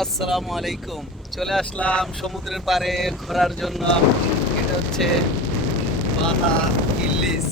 আসসালামু আলাইকুম। চলে আসলাম সমুদ্রের পাড়ে ঘোরার জন্য। এটা হচ্ছে বাহা ইল্লিস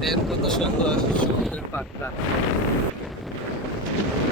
দেখেন কত সুন্দর সমুদ্রের পাড়টা।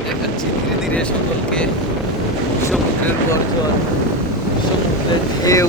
দেখাচ্ছি ধীরে ধীরে সকলকে সমুদ্রের গর্জন সমুদ্রের ঢেউ।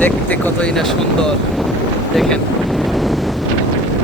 দেখতে কতই না সুন্দর। দেখেন,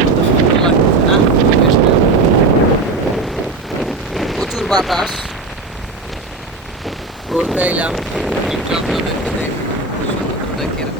কত সুন্দর লাগছে না? প্রচুর বাতাস। ঘুরতে এলাম, একটু আপনাদেরকে দেখি সমুদ্রটা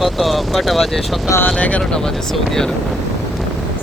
কত, কটা বাজে? সকাল এগারোটা বাজে সৌদি আরব।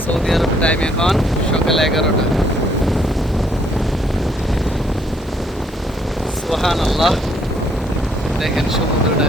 সৌদি আরব টাইম এখন সকাল এগারোটা। সোহান আল্লাহ দেখেন সমুদ্রটা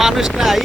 মানুষ নাই।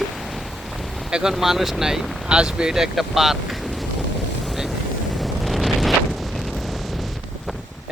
এখন মানুষ নাই, আসবে এটা একটা পার্ক।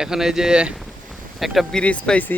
এখন এই যে একটা ব্রিজ পাইছি,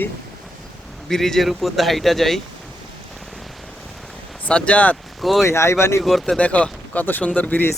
ব্রিজের উপর দিয়ে হাইটা যাই। সাজ্জাদ, কই? আইবানি করতে দেখো, কত সুন্দর ব্রিজ।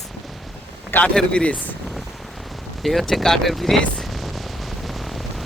কাঠের ব্রিজ। এই হচ্ছে কাঠের ব্রিজ।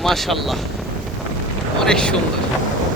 মাশাল্লাহ অনেক সুন্দর।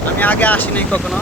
আমি আগে আসিনি কখনো।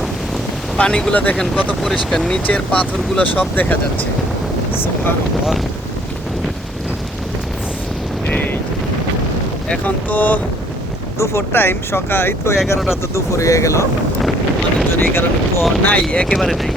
পানিগুলো দেখেন কত পরিষ্কার, নিচের পাথরগুলো সব দেখা যাচ্ছে। এখন তো দুপুর টাইম সকাল তো এগারোটা তো দুপুর হয়ে গেল। মানুষজন এই কারণে নাই, একেবারে নাই।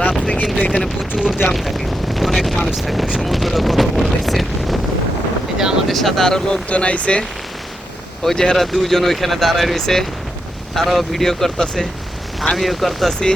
রাত্রে কিন্তু এখানে প্রচুর জাম থাকে, অনেক মানুষ থাকে, সমুদ্রটা কত বড় হয়েছে। এই যে আমাদের সাথে আরও লোকজন আইছে, ওই যে দুজন ওইখানে দাঁড়ায় রয়েছে, তারাও ভিডিও করতেছে। আমিও করতেছি।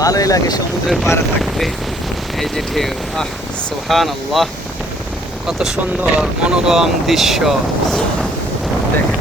ভালোই লাগে সমুদ্রের পাড়ে থাকতে। এই যে ঢেউ, আহ সোহান আল্লাহ কত সুন্দর মনোরম দৃশ্য। দেখেন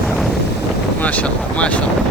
মাশাল্লাহ মাশাল্লাহ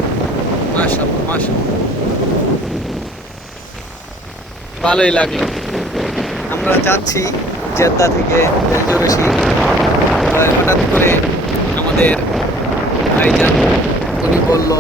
মাশাল্লাহ ভালোই লাগল। আমরা যাচ্ছি জেদ্দা থেকে জোরেশি হঠাৎ করে আমাদের ভাইজান উনি বলল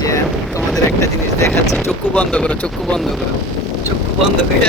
যে তোমাদের একটা জিনিস দেখাচ্ছি, চক্ষু বন্ধ করো, চক্ষু বন্ধ করো। চক্ষু বন্ধ করে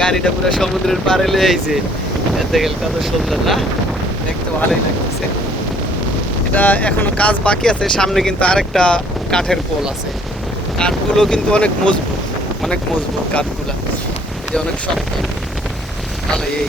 গাড়িটা পুরো সমুদ্রের পাড়ে লয়ে আইছে। এতে গেলে কত সুন্দর, না? দেখতে ভালোই লাগতেছে। এটা এখনও কাজ বাকি আছে, সামনে কিন্তু আরেকটা কাঠের পোল আছে। কাঠগুলো কিন্তু অনেক মজবুত অনেক মজবুত কাঠগুলা। যে অনেক শক্ত। ভালো এই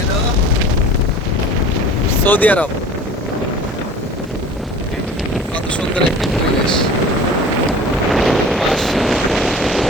এটা হলো সৌদি আরব। কত সুন্দর একটা পরিবেশ।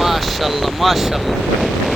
মাশাল্লাহ মাশাল্লাহ।